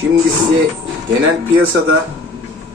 Şimdi size genel piyasada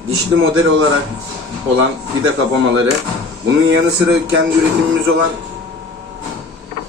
dişli model olarak olan vida kapamaları, bunun yanı sıra kendi üretimimiz olan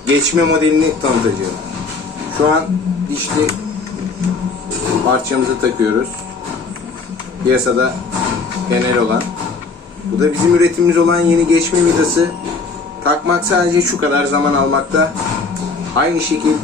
geçme modelini tanıtacağım. Şu an dişli parçamızı takıyoruz. Piyasada genel olan. Bu da bizim üretimimiz olan yeni geçme vidası. Takmak sadece şu kadar zaman almakta. Aynı şekil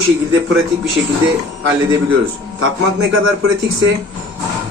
bu şekilde pratik bir şekilde halledebiliyoruz. Takmak ne kadar pratikse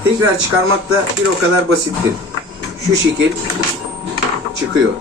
tekrar çıkarmak da bir o kadar basittir. Şu şekil çıkıyor.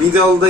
Vidal'da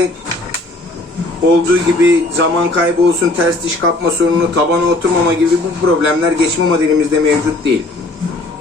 olduğu gibi zaman kaybı olsun, ters diş kapma sorunu, tabana oturmama gibi bu problemler geçme modelimizde mevcut değil.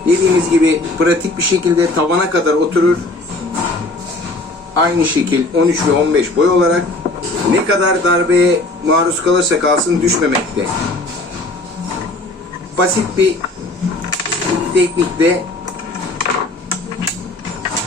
Dediğimiz gibi pratik bir şekilde tabana kadar oturur. Aynı şekil 13 ve 15 boy olarak ne kadar darbeye maruz kalırsa kalsın düşmemekte. Basit bir teknikle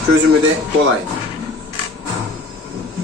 çözümü de kolay.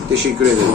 Teşekkür ederim.